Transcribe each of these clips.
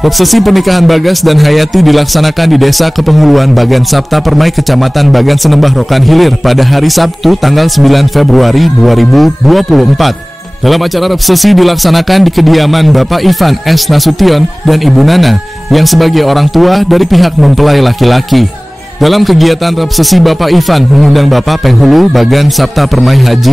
Obsesi pernikahan Bagas dan Hayati dilaksanakan di Desa Kepenghuluan Bagan Sapta Permai, Kecamatan Bagan Senembah Rokan Hilir pada hari Sabtu tanggal 9 Februari 2024. Dalam acara resepsi dilaksanakan di kediaman Bapak Ivan S. Nasution dan Ibu Nana yang sebagai orang tua dari pihak mempelai laki-laki. Dalam kegiatan resepsi Bapak Ivan mengundang Bapak Penghulu Bagan Sapta Permai Haji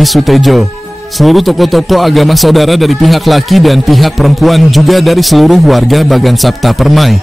Sutejo, Seluruh tokoh-tokoh agama saudara dari pihak laki dan pihak perempuan juga dari seluruh warga Bagan Sapta Permai.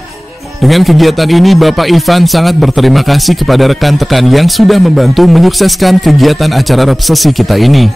Dengan kegiatan ini, Bapak Ivan sangat berterima kasih kepada rekan-rekan yang sudah membantu menyukseskan kegiatan acara resepsi kita ini.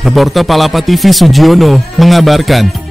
Reporter Palapa TV Sujiono mengabarkan.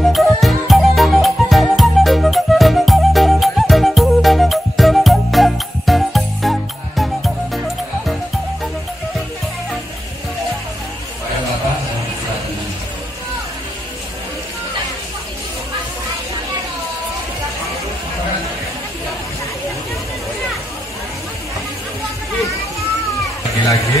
Lagi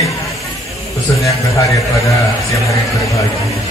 khususnya yang berhari pada siang hari yang berbahagia.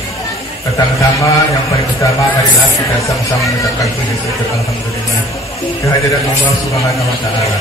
Pertama-tama yang paling utama marilah kita sama-sama mengucapkan puji syukur alhamdulillah kehadiran Allah Subhanahu wa taala.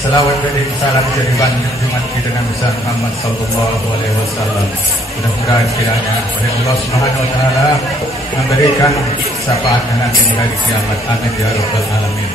Selawat dan salam jadi banyak Jumat kita Nabi Muhammad sallallahu alaihi wasallam. Mudah-mudahan kiranya oleh Allah Subhanahu wa taala memberikan syafaat nanti di hari kiamat. Amin ya rabbal alamin.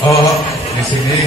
Oh, di sini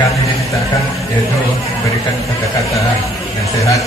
kami dimintakan yaitu memberikan kata-kata nasihat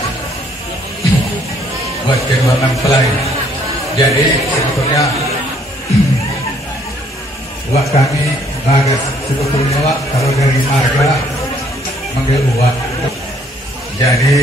buat kedua mempelai. Jadi sebetulnya buat kami bagas sebetulnya wak, kalau dari marga manggil uang. Jadi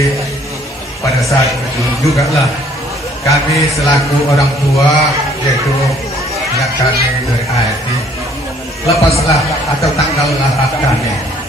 pada saat itu juga lah kami selaku orang tua yaitu yang kami dari AIT lepaslah atau tanggallah hak kami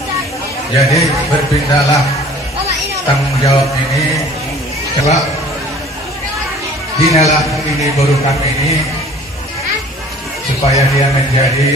jadi berpindahlah tanggung jawab ini. Coba. Dinalah ini baru kami ini. Supaya dia menjadi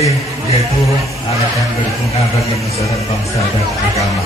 yaitu alat yang berguna bagi dan bangsa dan agama.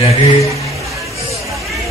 Jadi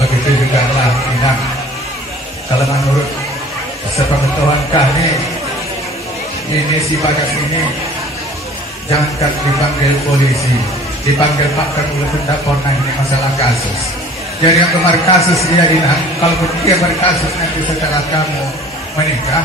begitu juga lah inang. Kalau menurut sepengetahuan kami ini si bagas ini jangan dipanggil polisi dipanggil Pak Ketua tidak pernah ini masalah kasus. Jadi yang kemarin kasus dia ini, kalau dia berkasus nanti setelah kamu menikah,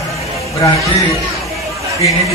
berarti ini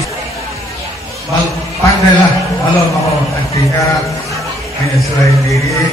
pandailah kalau mau nantinya menyesuaikan diri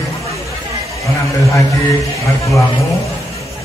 mengambil haji mertuamu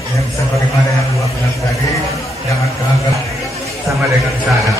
yang sebagaimana yang dua belas tadi sama dengan sana.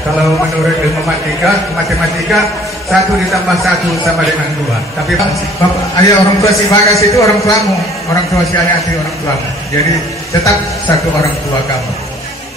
Kalau menurut ilmu matematika, matematika satu ditambah satu sama dengan dua. Tapi bapak, ayah orang tua si Bagas itu orang tuamu, orang tua si ayah itu orang tuamu. Jadi tetap satu orang tua kamu.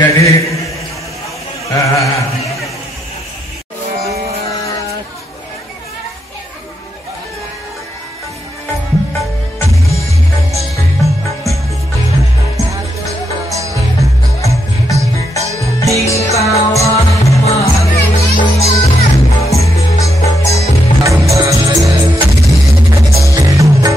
Jadi uh,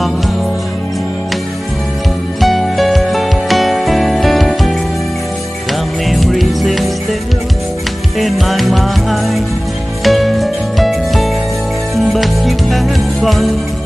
The memories still in my mind, but you have gone.